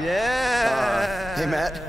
Yeah. Hey, Matt.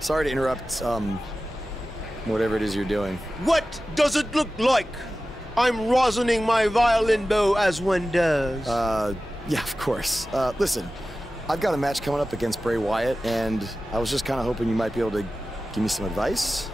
Sorry to interrupt, um, whatever it is you're doing. What does it look like? I'm rosining my violin bow as one does. Uh, yeah, of course. Uh, listen, I've got a match coming up against Bray Wyatt, and I was just kind of hoping you might be able to give me some advice.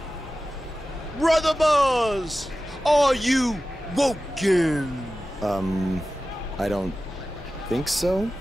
Brother Buzz, are you woken? Um, I don't think so.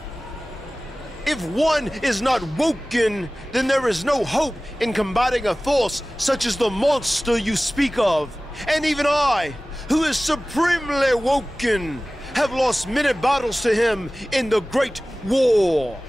If one is not woken, then there is no hope in combating a force such as the monster you speak of. And even I, who is supremely woken, have lost many battles to him in the Great War.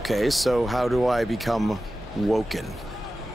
Okay, so how do I become woken?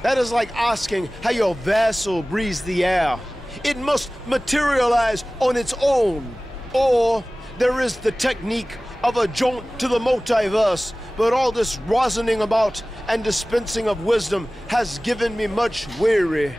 That is like asking how your vessel breathes the air. It must materialize on its own. Or there is the technique of a jaunt to the multiverse, but all this rosining about and dispensing of wisdom has given me much weary.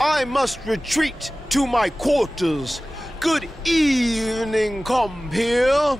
I must retreat to my quarters. Good evening, compeer.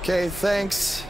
Okay, thanks.